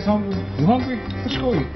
guys hungry? Oh, you hungry? Let's go eat.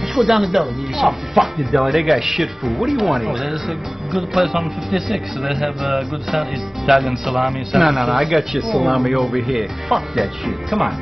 Let's go down the deli. Get you Oh, something. fuck the deli. They got shit food. What do you want to Oh, eat? there's a good place on 56. So They have a good sa- Italian salami. No, no, no. I got Oh. your salami over here. Oh. Fuck that shit. Come on.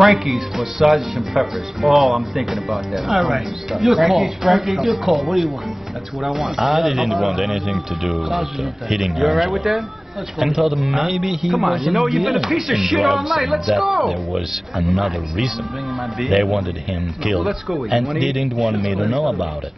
Frankie's for sausage and peppers. Oh, I'm thinking about that. I'm All hungry stuff. Your call. Frankie's, Frankie's. Your call. What do you want? That's what I want. I didn't want anything to do with Sausage uh, hitting You all right with that? Let's go. And eat. thought maybe he Come on, you wasn't know you've been a piece of shit all night. Let's that go. There was another reason. Bringing my beer. They wanted him killed let's go and wanna didn't want me to know about it.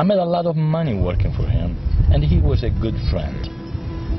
I made a lot of money working for him, and he was a good friend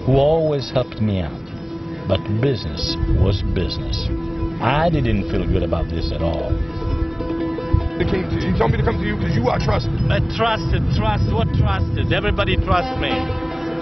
who always helped me out. But business was business. I didn't feel good about this at all. They came to you. He told me to come to you because you are trusted. I trusted, trust, what trusted? Everybody trusts me.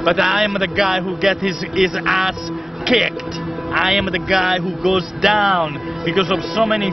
But I am the guy who get his, his ass kicked. I am the guy who goes down because of so many